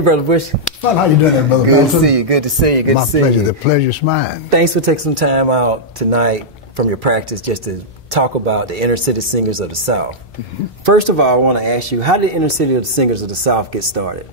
Hey, Brother Bush. Fun, how you doing there, Brother Good to see you. Good to see you. Good My to see pleasure. you. The pleasure's mine. Thanks for taking some time out tonight from your practice just to talk about the inner city singers of the South. Mm-hmm. First of all, I want to ask you, how did the inner city of the singers of the South get started?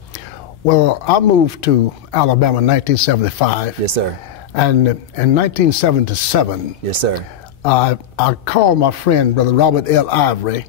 Well, I moved to Alabama in 1975. Yes, sir. And in 1977, Yes, sir. I, I called my friend, Brother Robert L. Ivory,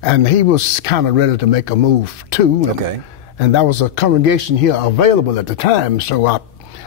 and he was kind of ready to make a move too. Okay. And there was a congregation here available at the time, so I,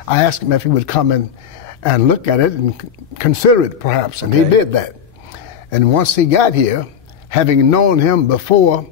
I asked him if he would come in and look at it and consider it perhaps, and he did that. And once he got here, having known him before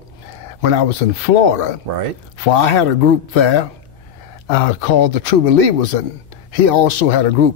when I was in Florida, Right. for I had a group there uh, called the True Believers, and he also had a group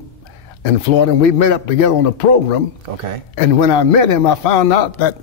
in Florida, and we met up together on a program. Okay. And when I met him, I found out that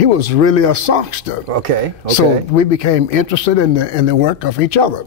he was really a songster. Okay, So we became interested in the in the work of each other.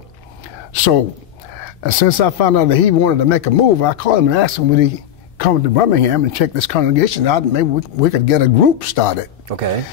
So uh, since I found out that he wanted to make a move, I called him and asked him would he come to Birmingham and check this congregation out, and maybe we, we could get a group started. Okay.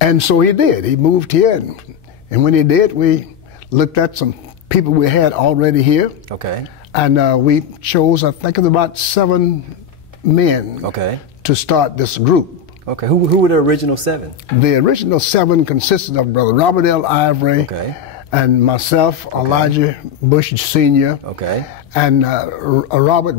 And so he did. He moved here, and, and when he did, we looked at some people we had already here, Okay. and uh, we chose, I think, it was about seven men Okay. to start this group. Okay. Who, who were the original seven? The original seven consisted of Brother Robert L. Ivory Okay. and myself, Elijah Bush Sr., Okay. and uh, R- Robert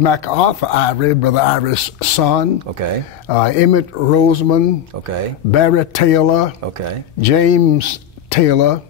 MacArthur Ivory, Brother Ivory's son, Okay. uh, Emmett Roseman, Okay. Barry Taylor, Okay. James Taylor,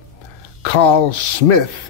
Carl Smith,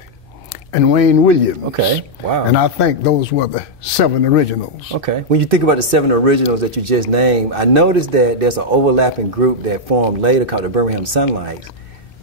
and Wayne Williams. Okay, wow. And I think those were the seven originals. Okay. When you think about the seven originals that you just named, I noticed that there's an overlapping group that formed later called the Birmingham Sunlights.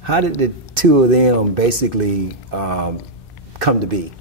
How did the two of them basically um, come to be?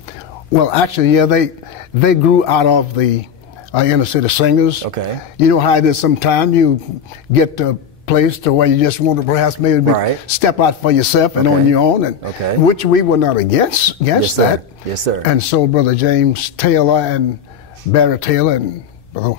Well, actually, yeah, they they grew out of the uh, inner city singers. Okay. You know how it is. Sometimes you get to a place to where you just want to perhaps maybe Right. step out for yourself and Okay. on your own, and Okay. which we were not against against Yes, sir. that. Yes, sir. And so, Brother James Taylor and Barry Taylor and Brother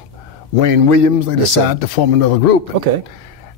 Wayne Williams, they Yes, sir. decided to form another group. Okay.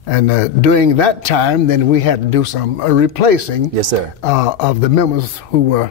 And uh, during that time, then we had to do some uh, replacing Yes, sir. Uh, of the members who were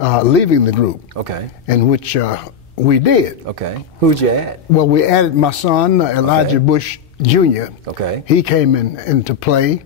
uh, leaving the group. Okay. In which uh, we did. Okay. Who'd you add? Well, we added my son, uh, Elijah Okay. Bush Jr. Okay. He came in into play.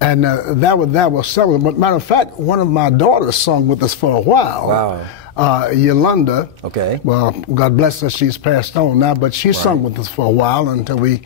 And uh, that was that was several. But matter of fact, one of my daughters sung with us for a while. Wow. Uh, Yolanda. Okay. Well, God bless her, she's passed on now, but she sung with us for a while until we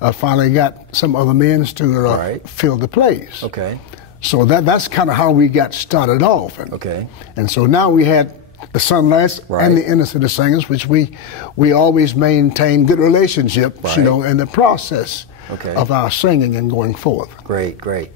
uh, finally got some other men to uh, Right. fill the place. Okay. So that that's kind of how we got started off. And, Okay. And so now we had the Sunlights Right. and the Inner City Singers, which we we always maintain good relationships, Right. you know, in the process Okay. of our singing and going forth. Great, great.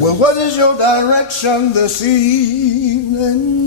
Well, what is your direction this evening?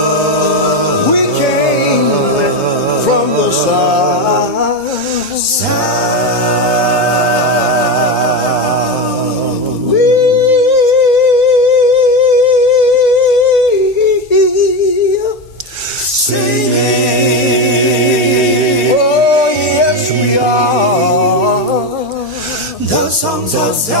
The songs of Zion.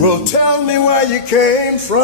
Well, tell me where you came from.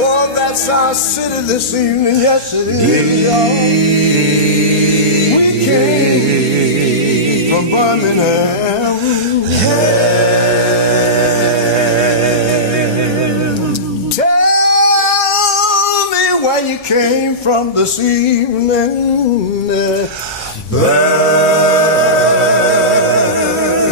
Oh, that's our city this evening. Yes, it is. We came from Birmingham. Tell came from this evening.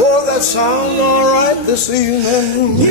Oh, that's our this evening. We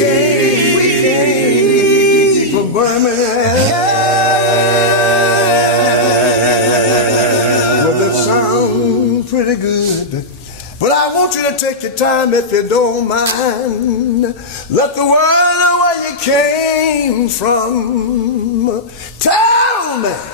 came, we came from Birmingham. Well, oh, that sounds pretty good. But I want you to take your time if you don't mind. Let the world came from. Tell me.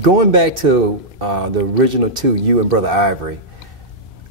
Going back to uh, the original two, you and Brother Ivory,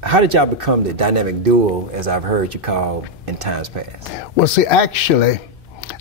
how did y'all become the dynamic duo, as I've heard you call in times past? Well, see, actually,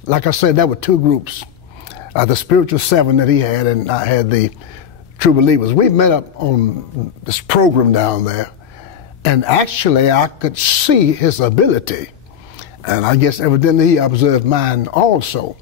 like I said, there were two groups. Uh, the spiritual seven that he had, and I had the true believers. We met up on this program down there, and actually, I could see his ability. And I guess evidently he observed mine also.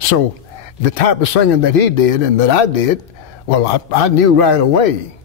So the type of singing that he did and that I did, well, I, I knew right away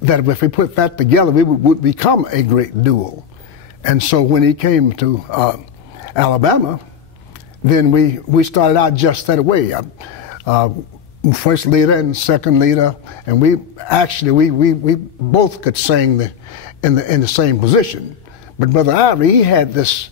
that if we put that together, we would, would become a great duo. And so when he came to uh, Alabama, then we, we started out just that way. Uh, first leader and second leader, and we actually we, we, we both could sing the, in the in the same position. But Brother Ivory, he had this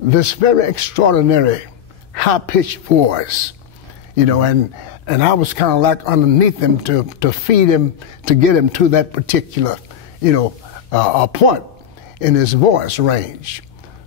this very extraordinary high pitched voice, you know, and and I was kind of like underneath him to to feed him to get him to that particular, you know, uh, point in his voice range.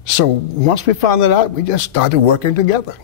So once we found that out, we just started working together.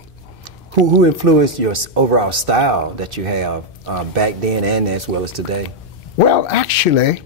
Who, who influenced your overall style that you have uh, back then and as well as today? Well, actually,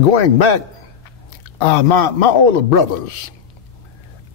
going back, uh, my my older brothers,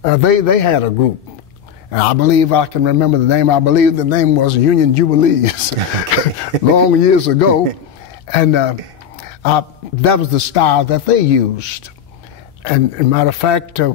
uh, they they had a group, and I believe I can remember the name. I believe the name was Union Jubilees, long years ago, and uh, uh, that was the style that they used. And, and matter of fact, uh,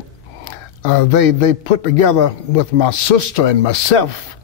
uh, they they put together with my sister and myself,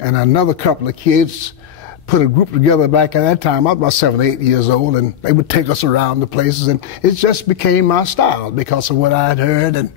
and another couple of kids put a group together back at that time. I was about seven, eight years old, and they would take us around the places, and it just became my style because of what I had heard, and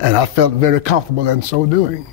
and I felt very comfortable in so doing.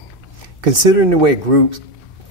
Considering the way groups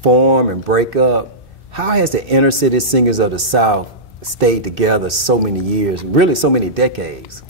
form and break up, how has the inner city singers of the South stayed together so many years, really so many decades?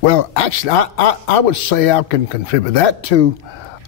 Well, actually, I, I, I would say I can contribute that to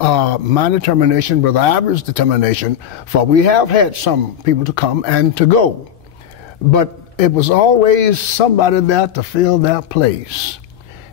uh, my determination, Brother Ivory's determination, for we have had some people to come and to go. But it was always somebody there to fill that place.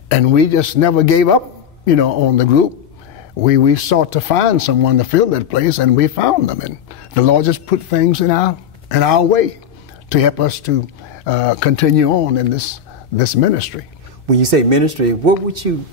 And we just never gave up, you know, on the group. We, we sought to find someone to fill that place, and we found them. And the Lord just put things in our, in our way to help us to uh, continue on in this, this ministry. When you say ministry, what would you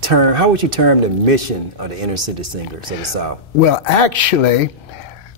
term? How would you term the mission of the inner city singers of the South? Well, actually,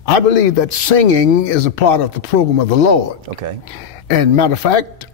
I believe that singing is a part of the program of the Lord. Okay. And matter of fact,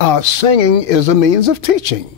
uh, singing is a means of teaching.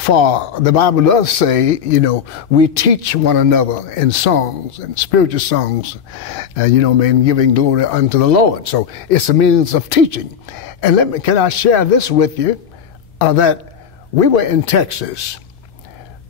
For the Bible does say, you know, we teach one another in songs and spiritual songs, uh, you know, mean giving glory unto the Lord. So it's a means of teaching. And let me, can I share this with you? Uh, that we were in Texas.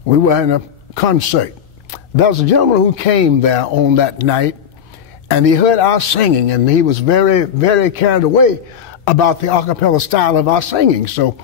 We were in a concert. There was a gentleman who came there on that night, and he heard our singing, and he was very, very carried away about the a cappella style of our singing. So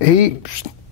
he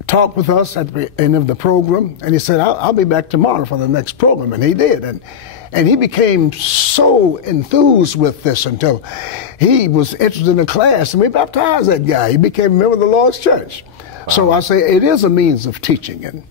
talked with us at the end of the program, and he said, I'll, I'll be back tomorrow for the next program. And he did. And, and he became so enthused with this until he was interested in the class, and we baptized that guy. He became a member of the Lord's church. So I say it is a means of teaching, and,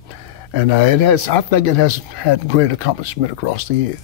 and uh, it has, I think it has had great accomplishment across the years.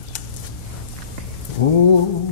Oh,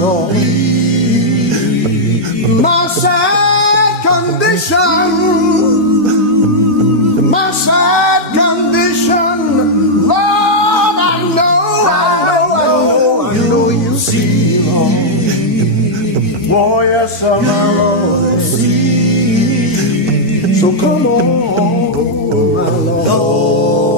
I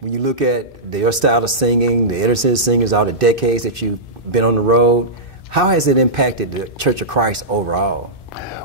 When you look at the, your style of singing, the inner city singers, all the decades that you've been on the road, how has it impacted the Church of Christ overall?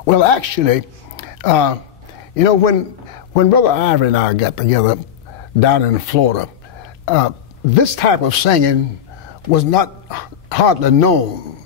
Well, actually, uh, you know, when when Brother Ivory and I got together down in Florida, uh, this type of singing was not hardly known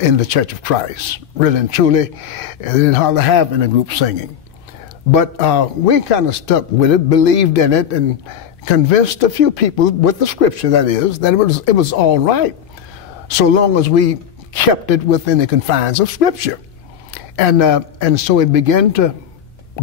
in the Church of Christ, really and truly. They didn't hardly have any group singing. But uh, we kind of stuck with it, believed in it, and convinced a few people with the scripture, that is, that it was, it was all right, so long as we kept it within the confines of scripture. And, uh, and so it began to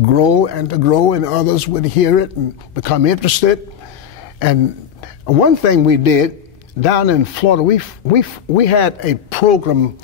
grow and to grow, and others would hear it and become interested. And one thing we did down in Florida, we, we, we had a program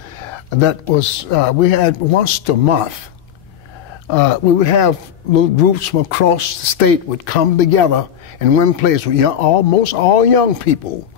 that was, uh, we had once a month. Uh, we would have little groups from across the state would come together in one place with young, almost all young people.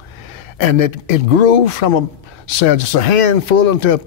And it, it grew from a, say, just a handful into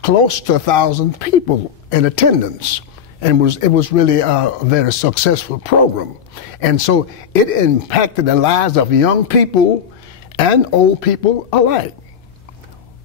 close to a thousand people in attendance. And it was, it was really a very successful program. And so it impacted the lives of young people and old people alike.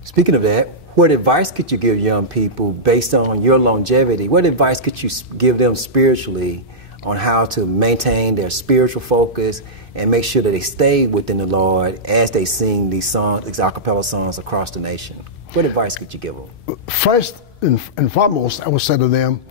Speaking of that, what advice could you give young people based on your longevity? What advice could you give them spiritually on how to maintain their spiritual focus and make sure that they stay within the Lord as they sing these songs, these a cappella songs across the nation? What advice could you give them? First and, and foremost, I would say to them,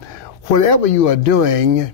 whatever you are doing,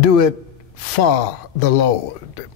do it for the Lord.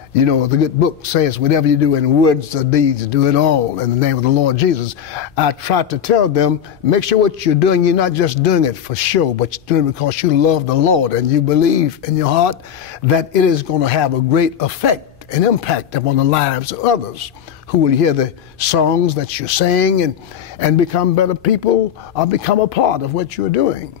You know, the good book says, whatever you do in words or deeds, do it all in the name of the Lord Jesus. I try to tell them, make sure what you're doing, you're not just doing it for show, but you're doing it because you love the Lord and you believe in your heart that it is going to have a great effect and impact upon the lives of others who will hear the songs that you sing and, and become better people or become a part of what you're doing.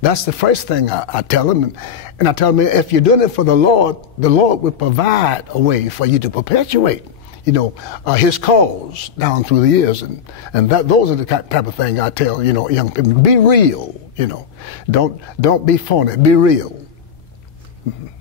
That's the first thing I, I tell them. And, and I tell them, if you're doing it for the Lord, the Lord will provide a way for you to perpetuate you know, uh, his cause down through the years. And, and that, those are the type of thing I tell, you know, young people. Be real, you know. Don't, don't be phony. Be real.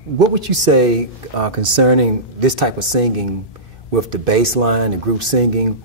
What would you say uh, concerning this type of singing with the bass line, the group singing?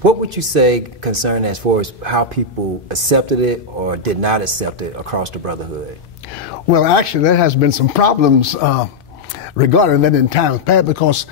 What would you say concerning as far as how people accepted it or did not accept it across the Brotherhood? Well, actually, there has been some problems uh, regarding that in times past because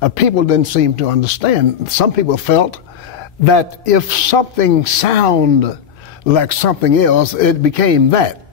uh, people didn't seem to understand. Some people felt that if something sounded like something else, it became that,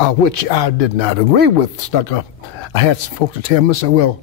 uh, which I did not agree with. Stuck up. I had some folks to tell me, say, well,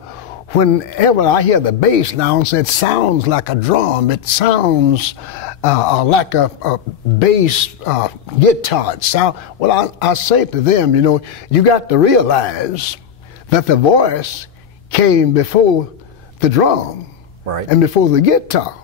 whenever I hear the bass now, it sounds like a drum. It sounds uh, uh, like a, a bass uh, guitar. sound, well, I, I say to them, you know, you got to realize that the voice came before the drum right. and before the guitar.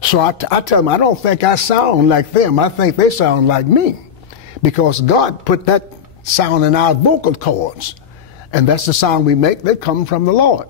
So I, I tell them, I don't think I sound like them. I think they sound like me because God put that sound in our vocal cords. And that's the sound we make that come from the Lord.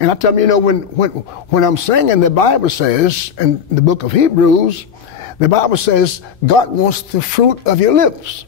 And I tell them, you know, when, when, when I'm singing, the Bible says in the book of Hebrews, the Bible says God wants the fruit of your lips.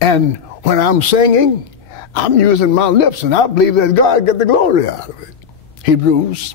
And when I'm singing, I'm using my lips, and I believe that God get the glory out of it. Hebrews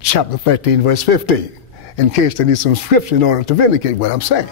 chapter 13, verse 15, in case they need some scripture in order to vindicate what I'm saying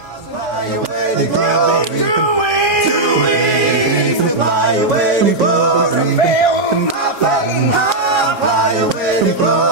fly away to glory.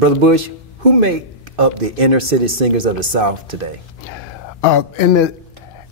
Brother Bush, who make up the inner city singers of the South today? Uh, in the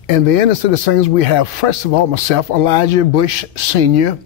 in the inner city singers, we have first of all myself, Elijah Bush Senior,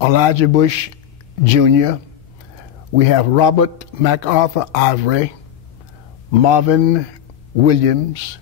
Elijah Bush Junior. We have Robert MacArthur Ivory, Marvin Williams,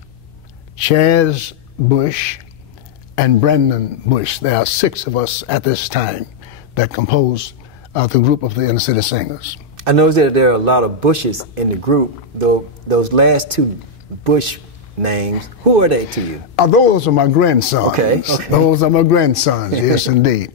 Chaz Bush, and Brendan Bush. There are six of us at this time that compose uh, the group of the inner city singers. I know that there are a lot of Bushes in the group, though those last two Bush names, who are they to you? Uh, those are my grandsons. Okay, okay. Those are my grandsons, yes, indeed.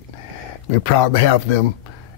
We're proud to have them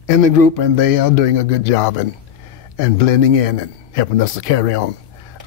in the group, and they are doing a good job and, and blending in and helping us to carry on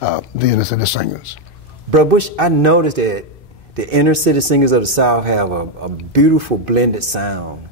uh, the inner city singers. Bro Bush, I noticed that the inner city singers of the South have a, a beautiful blended sound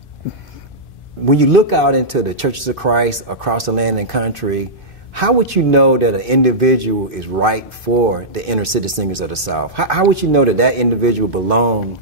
when you look out into the churches of Christ across the land and country, how would you know that an individual is right for the inner city singers of the South? How, how, would you know that that individual belong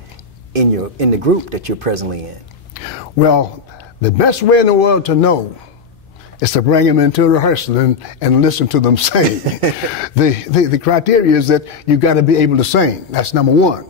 in your in the group that you're presently in? Well, the best way in the world to know is to bring them into a rehearsal and, and listen to them sing. the, the, the criteria is that you've got to be able to sing. That's number one.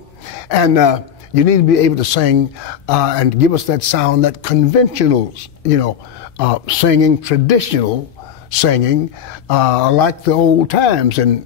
And uh, you need to be able to sing uh, and give us that sound, that conventional, you know, uh, singing, traditional singing, uh, like the old times. And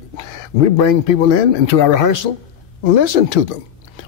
we bring people in into our rehearsal, listen to them.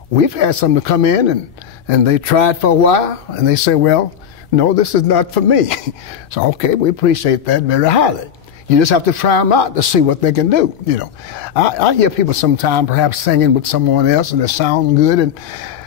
We've had some to come in and, and they tried for a while and they say, well, no, this is not for me. so, okay, we appreciate that very highly. You just have to try them out to see what they can do. You know, I, I hear people sometimes perhaps singing with someone else and they sound good, and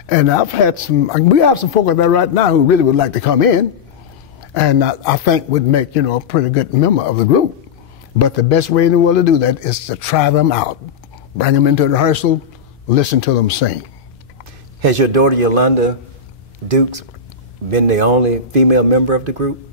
and I've had some. We have some folk like that right now who really would like to come in, and I, I think would make you know a pretty good member of the group. But the best way in the world to do that is to try them out, bring them into a rehearsal, listen to them sing. Has your daughter Yolanda Dukes been the only female member of the group?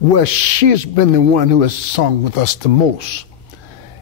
Well, she's been the one who has sung with us the most.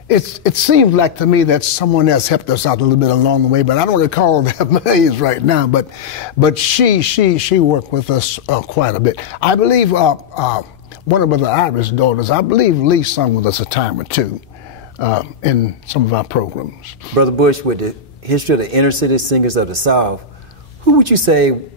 it's, it seems like to me that someone else helped us out a little bit along the way, but I don't recall their names right now. But, but she, she, she worked with us uh, quite a bit. I believe uh, uh, one of the Ivory's daughters, I believe Lee sung with us a time or two uh, in some of our programs. Brother Bush, with the history of the inner city singers of the South, who would you say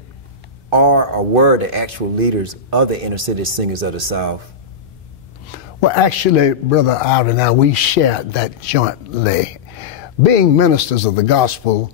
are or were the actual leaders of the inner city singers of the South? Well, actually, Brother Ivory and I, we shared that jointly. Being ministers of the gospel,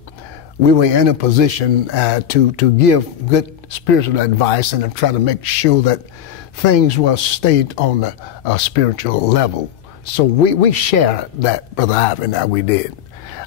we were in a position uh, to, to give good spiritual advice and to try to make sure that things were stayed on a, a spiritual level. So we, we shared that, Brother Ivory and I, we did.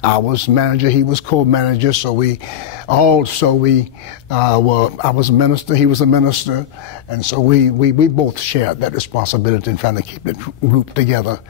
I was manager, he was co-manager, so we also we uh, were, I was a minister, he was a minister, and so we, we, we both shared that responsibility in trying to keep the group together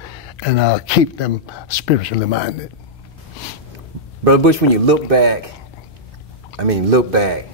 and uh, keep them spiritually minded. Brother Bush, when you look back, I mean, look back,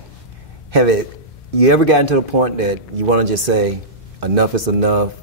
have it, you ever gotten to the point that you want to just say, enough is enough,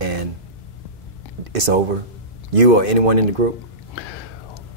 and it's over? You or anyone in the group?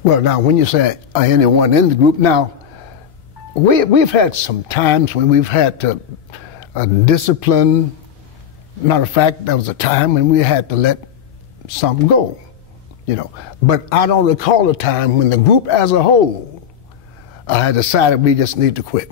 Well, now, when you say anyone in the group, now, we, we've had some times when we've had to uh, discipline. Matter of fact, there was a time when we had to let some go, you know. But I don't recall a time when the group as a whole uh, had decided we just need to quit.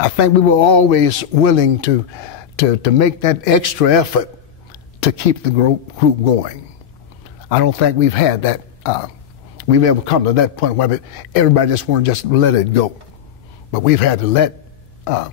I think we were always willing to, to, to make that extra effort to keep the group, group going. I don't think we've had that. Uh, we've ever come to that point where everybody just want to just let it go. But we've had to let uh,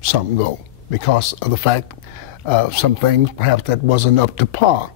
something go because of the fact uh, some things perhaps that wasn't up to par,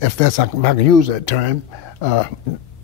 if that's if I can use that term, uh,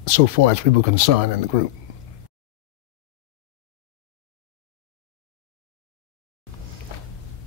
so far as people concerned in the group.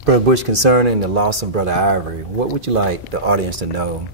Brother Bush, concerning the loss of Brother Ivory, what would you like the audience to know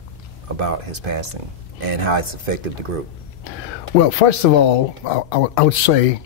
about his passing and how it's affected the group? Well, first of all, I, I would say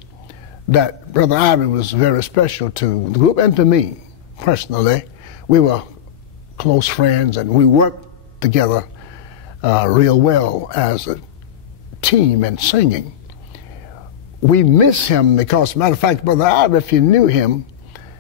that Brother Ivory was very special to the group and to me personally. We were close friends and we worked together uh, real well as a team and singing. We miss him because, matter of fact, Brother Ivory, if you knew him,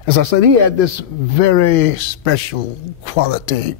as I said, he had this very special quality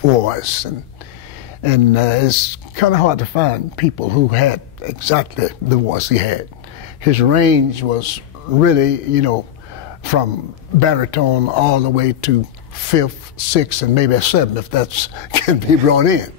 voice, and and uh, it's kind of hard to find people who had exactly the voice he had. His range was really, you know, from baritone all the way to fifth, sixth, and maybe a seventh, if that can be brought in.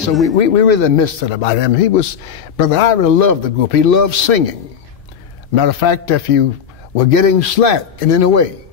So we, we, we really missed it about him. He was, Brother Ivory loved the group. He loved singing. Matter of fact, if you were getting slack in a way,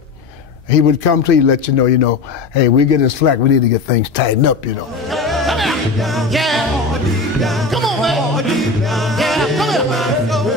he would come to you, let you know, you know, hey, we're getting slack. We need to get things tightened up, you know. Come here. Yeah. Come on, man. Yeah, come here.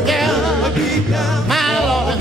Yeah. My Lord.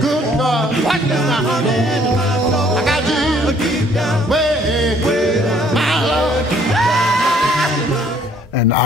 Good God. What I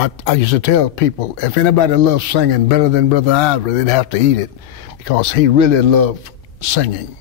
I, I used to tell people, if anybody loved singing better than Brother Ivory, they'd have to eat it because he really loved singing.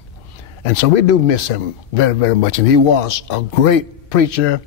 And so we do miss him very, very much. And he was a great preacher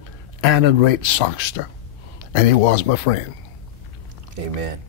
and a great songster. And he was my friend. Amen.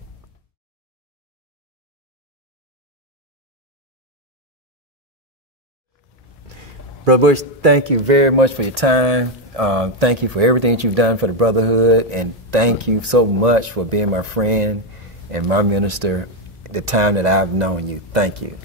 Brother Bush, thank you very much for your time. Uh, thank you for everything that you've done for the Brotherhood. And thank you so much for being my friend and my minister the time that I've known you. Thank you.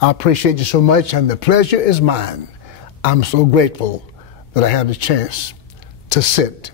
I appreciate you so much, and the pleasure is mine. I'm so grateful that I had the chance to sit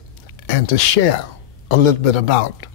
and to share a little bit about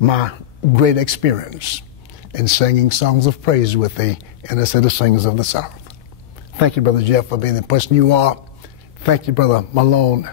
my great experience in singing songs of praise with the inner city singers of the South. Thank you, Brother Jeff, for being the person you are. Thank you, Brother Malone,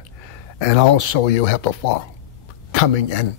and also your helper for coming and,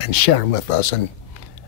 and sharing with us and,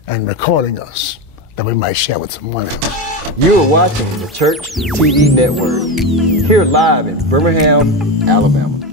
and recording us that we might share with someone else. You are watching the Church TV Network, here live in Birmingham, Alabama.